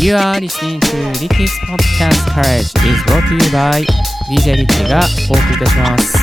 You are listening to Ricky's Podcast Courage is brought to you by DJ リッキーがお送りいたします。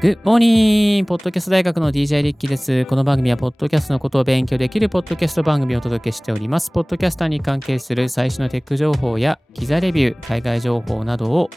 Good morning! ポッドキャスト大学の DJ リッキーです。この番組は、ポッドキャストのことを勉強できるポッドキャスト番組をお届けしております。ポッドキャスターに関係する最新のテック情報や、機材レビュー、海外情報などを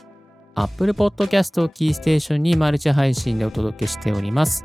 Apple Podcast をキーステーションにマルチ配信でお届けしております。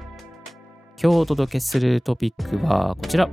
今日お届けするトピックはこちら。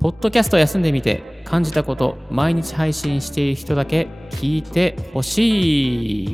ポッドキャスト休んでみて感じたこと、毎日配信している人だけ聞いてほし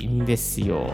いんですよ。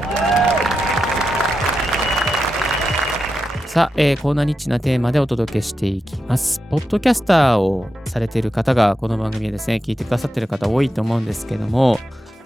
さあ、えー、コーナーニッチなテーマでお届けしていきます。ポッドキャスターをされている方が、この番組でですね、聞いてくださっている方多いと思うんですけども、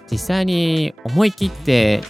実際に思い切って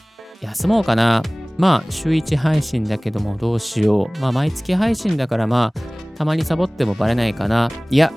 休もうかな。まあ、週1配信だけどもどうしよう。まあ、毎月配信だからまあ、たまにサボってもバレないかな。いや、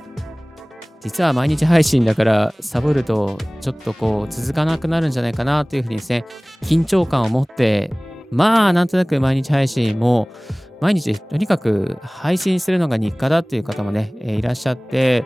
実は毎日配信だからサボるとちょっとこう続かなくなるんじゃないかなというふうにですね、緊張感を持って、まあなんとなく毎日配信も毎日とにかく配信するのが日課だっていう方もね、えいらっしゃって、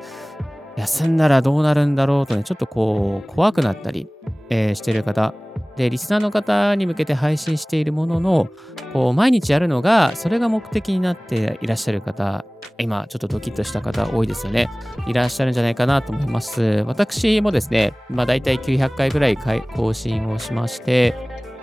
休んだらどうなるんだろうとね、ちょっとこう怖くなったり、えしてる方。で、リスナーの方に向けて配信しているものの、こう毎日やるのが、それが目的になっていらっしゃる方、今ちょっとドキッとした方多いですよね。いらっしゃるんじゃないかなと思います。私もですね、まあ大体900回ぐらい更新をしまして、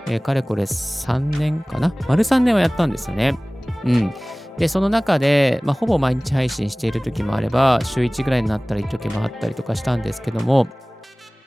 えーかれこれ3年かな？丸3年はやったんですよね。うん。で、その中で、まあ、ほぼ毎日配信している時もあれば、週1ぐらいになったり時もあったりとかしたんですけども、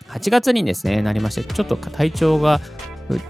8月にですね、なりまして、ちょっと体調が、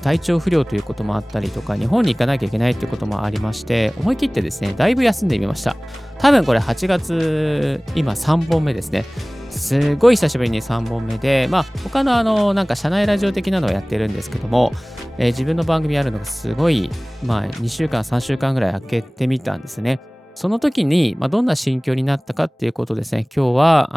体調不良ということもあったりとか、日本に行かなきゃいけないということもありまして、思い切ってですね、だいぶ休んでみました。多分これ8月、今3本目ですね。すごい久しぶりに3本目で、まあ、他のあの、なんか社内ラジオ的なのをやってるんですけども、えー自分の番組やるのがすごい、まあ、2週間、3週間ぐらい空けてみたんですね。その時に、まあ、どんな心境になったかっていうことですね、今日は、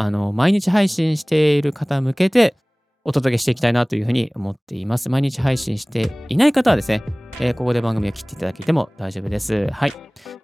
あの、毎日配信している方向けて、お届けしていきたいなというふうに思っています。毎日配信していない方はですね、えーここで番組を切っていただいても大丈夫です。はい。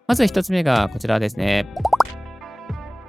まず一つ目がこちらですね。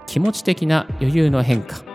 気持ち的な余裕の変化。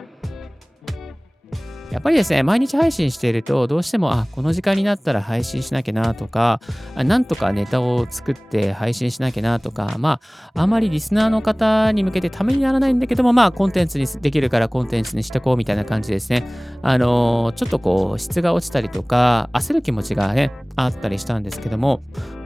やっぱりですね、毎日配信していると、どうしても、あ、この時間になったら配信しなきゃなとか、なんとかネタを作って配信しなきゃなとか、まあ、あまりリスナーの方に向けてためにならないんだけども、まあ、コンテンツにできるからコンテンツにしてこうみたいな感じですね。あのーちょっとこう、質が落ちたりとか、焦る気持ちがね、あったりしたんですけども、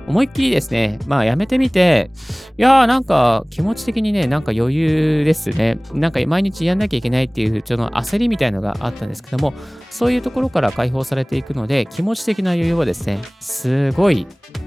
思いっきりですね、まあ、やめてみて、いやーなんか気持ち的にね、なんか余裕ですね。なんか毎日やんなきゃいけないっていう、ちょっと焦りみたいのがあったんですけども、そういうところから解放されていくので、気持ち的な余裕はですね、すごい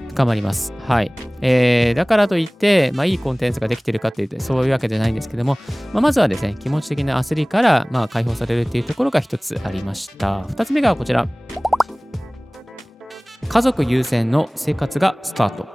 深まります。はい。えー、だからといって、まあ、いいコンテンツができてるかっていうと、そういうわけじゃないんですけども、まあ、まずはですね、気持ち的な焦りから、まあ、解放されるっていうところが一つありました。二つ目がこちら。家族優先の生活がスタート。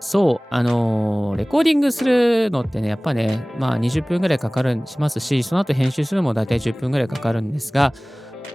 そう、あのーレコーディングするのってね、やっぱね、まあ20分ぐらいかかるしますし、その後編集するのも大体10分ぐらいかかるんですが、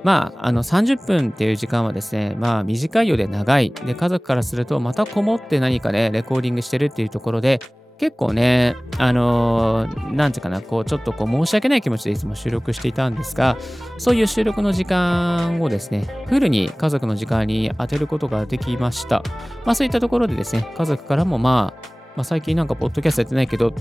まあ、あの30分っていう時間はですね、まあ短いようで長い。で、家族からするとまたこもって何かね、レコーディングしてるっていうところで、結構ね、あのーなんていうかな、こう、ちょっとこう、申し訳ない気持ちでいつも収録していたんですが、そういう収録の時間をですね、フルに家族の時間に当てることができました。まあそういったところでですね、家族からもまあ、まあ、最近なんかポッドキャストやってないけど、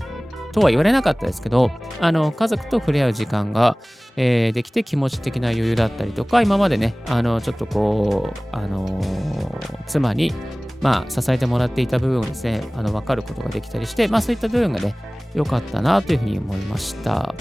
とは言われなかったですけど、あの家族と触れ合う時間が、えーできて気持ち的な余裕だったりとか、今までね、あのちょっとこう、あのー妻に、まあ、支えてもらっていた部分をですね、あの分かることができたりして、まあそういった部分がね、良かったなというふうに思いました。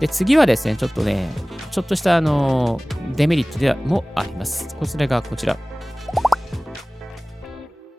で、次はですね、ちょっとね、ちょっとしたあのデメリットでもあります。こちらがこちら。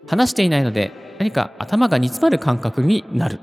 話していないので、何か頭が煮詰まる感覚になる。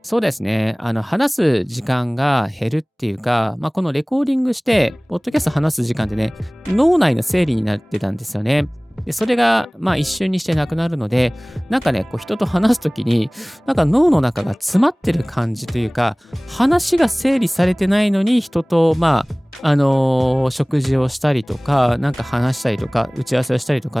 そうですね。あの、話す時間が減るっていうか、まあ、このレコーディングして、ポッドキャスト話す時間ってね、脳内の整理になってたんですよね。でそれが、まあ、一瞬にしてなくなるので、なんかね、こう人と話すときに、なんか脳の中が詰まってる感じというか、話が整理されてないのに人と、まあ、あの、食事をしたりとか、なんか話したりとか、打ち合わせをしたりとか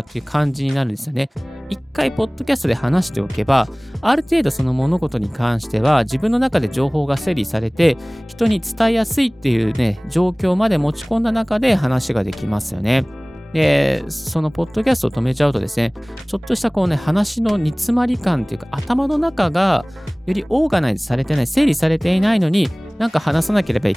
っていう感じになるんですよね。一回、ポッドキャストで話しておけば、ある程度その物事に関しては、自分の中で情報が整理されて、人に伝えやすいっていうね、状況まで持ち込んだ中で話ができますよね。で、そのポッドキャストを止めちゃうとですね、ちょっとしたこうね、話の煮詰まり感っていうか、頭の中がよりオーガナイズされてない、整理されていないのに、なんか話さなければい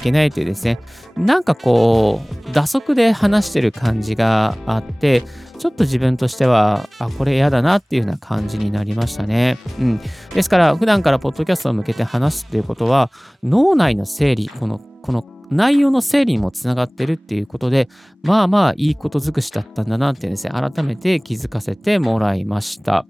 けないというですね、なんかこう、打足で話してる感じがあって、ちょっと自分としては、あ、これ嫌だなっていうような感じになりましたね。うん。ですから、普段からポッドキャストを向けて話すっていうことは、脳内の整理、この、この内容の整理にもつながってるっていうことで、まあまあいいこと尽くしだったんだなってですね、改めて気づかせてもらいました。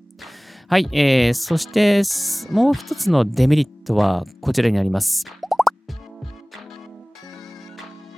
はい、えー、そしてもう一つのデメリットはこちらになります。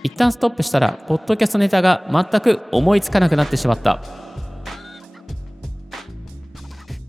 一旦ストップしたら、ポッドキャストネタが全く思いつかなくなってしまった。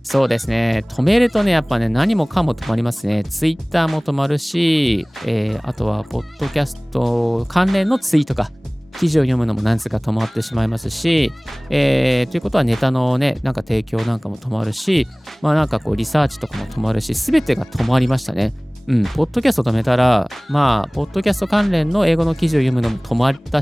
そうですね。止めるとね、やっぱね、何もかも止まりますね。ツイッターも止まるし、えー、あとは、ポッドキャスト関連のツイートか、記事を読むのも何つか止まってしまいますし、えー、ということはネタのね、なんか提供なんかも止まるし、まあなんかこうリサーチとかも止まるし、すべてが止まりましたね。うん、ポッドキャスト止めたら、まあ、ポッドキャスト関連の英語の記事を読むのも止まった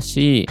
し、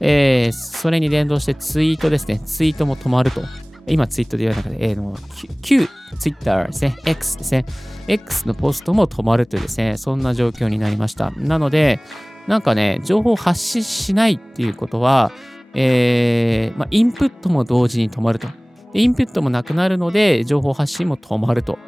えー、それに連動してツイートですね、ツイートも止まると。今ツイートで言われた中で、えー、の旧ツイッターですね、X ですね、X のポストも止まるというですね、そんな状況になりました。なので、なんかね、情報を発信しないっていうことは、えーまあ、インプットも同時に止まると。インプットもなくなるので、情報発信も止まると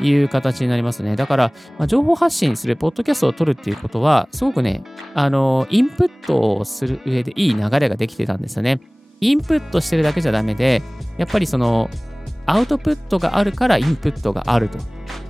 いう形になりますね。だから、まあ、情報発信する、ポッドキャストを取るっていうことは、すごくね、あの、インプットをする上でいい流れができてたんですよね。インプットしてるだけじゃダメで、やっぱりその、アウトプットがあるからインプットがあると。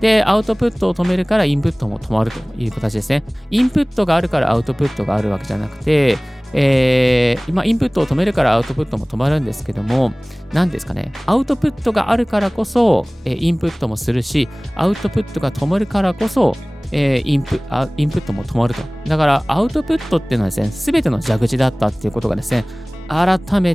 で、アウトプットを止めるからインプットも止まるという形ですね。インプットがあるからアウトプットがあるわけじゃなくて、えー、今、インプットを止めるからアウトプットも止まるんですけども、何ですかね、アウトプットがあるからこそ、えインプットもするし、アウトプットが止まるからこそ、えー、インプあインプットも止まると。だから、アウトプットっていうのはですね、すべての蛇口だったっていうことがですね、改め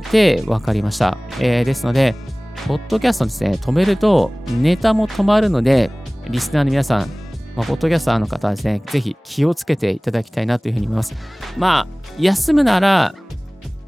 て分かりました。えー、ですので、ポッドキャストですね、止めるとネタも止まるので、リスナーの皆さん、まあ、ポッドキャスターの方はですね、ぜひ気をつけていただきたいなというふうに思います。まあ、休むなら、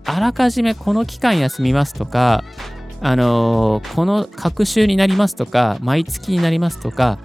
あらかじめこの期間休みますとか、あのー、この隔週になりますとか、毎月になりますとか、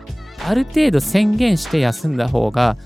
ある程度宣言して休んだ方が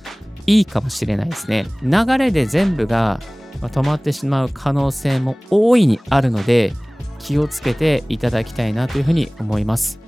いいかもしれないですね。流れで全部が止まってしまう可能性も大いにあるので、気をつけていただきたいなというふうに思います。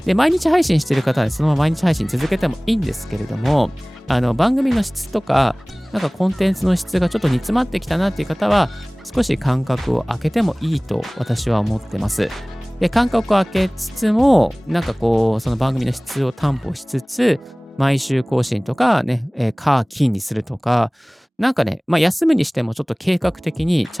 で、毎日配信してる方は、そのまま毎日配信続けてもいいんですけれども、あの番組の質とか、なんかコンテンツの質がちょっと煮詰まってきたなっていう方は、少し間隔を空けてもいいと私は思ってます。で、間隔を空けつつも、なんかこう、その番組の質を担保しつつ、毎週更新とかね、えー、カー金にするとか、なんかね、まあ、休むにしてもちょっと計画的にち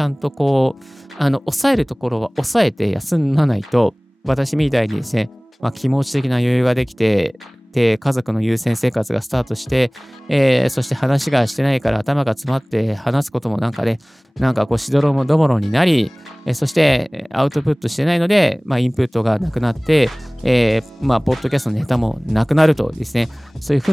ゃんとこう、あの、抑えるところは抑えて休まないと、私みたいにですね、まあ、気持ち的な余裕ができて、で、家族の優先生活がスタートして、えー、そして話がしてないから頭が詰まって話すこともなんかね、なんかこうしどろもどもろになり、えー、そしてアウトプットしてないので、まあ、インプットがなくなって、えー、まあ、ポッドキャストのネタもなくなるとですね、そういう負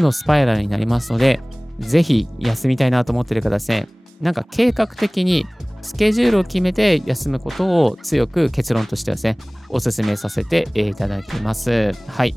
のスパイラルになりますので、ぜひ休みたいなと思ってる方ですね、なんか計画的にスケジュールを決めて休むことを強く結論としてはですね、お勧めさせていただきます。はい。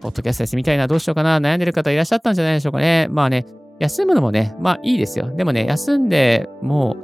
ポッドキャスト休みたいな、どうしようかな、悩んでる方いらっしゃったんじゃないでしょうかね。まあね、休むのもね、まあいいですよ。でもね、休んでも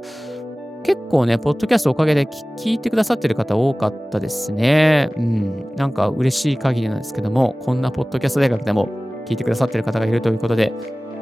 う、結構ね、ポッドキャストおかげで聞いてくださってる方多かったですね。うん。なんか嬉しい限りなんですけども、こんなポッドキャスト大学でも聞いてくださってる方がいるということで、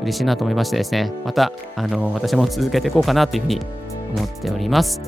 嬉しいなと思いましてですね、また、あの、私も続けていこうかなというふうに思っております。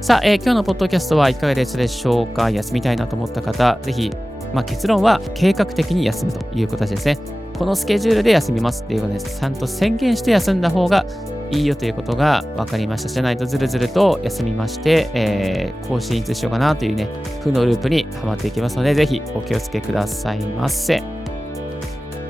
さあ、えー、今日のポッドキャストはいかがですでしょうか？休みたいなと思った方、ぜひ、まあ、結論は計画的に休むという形ですね。このスケジュールで休みますっていうことです。ちゃんと宣言して休んだ方がいいよということが分かりました。じゃないとずるずると休みまして、えー、更新いつしようかなというね、負のループにはまっていきますので、ぜひお気をつけくださいませ。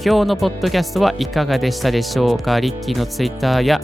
今日のポッドキャストはいかがでしたでしょうか？リッキーのツイッターや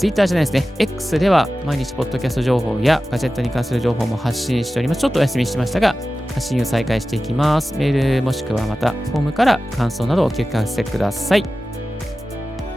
Twitter じゃないですね、X では毎日ポッドキャスト情報やガジェットに関する情報も発信しております。ちょっとお休みしましたが、発信を再開していきます。メールもしくはまたフォームから感想などをお聞かせください。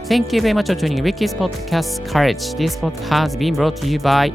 Thank you very much for tuning Ricky's Podcast Courage. This podcast has been brought to you by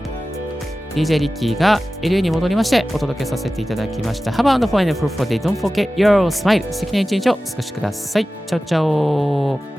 DJ リッキーが LA に戻りましてお届けさせていただきました。Have a wonderful and fruitful day. Don't forget your smile. 素敵な一日をお過ごしください。チャオチャオ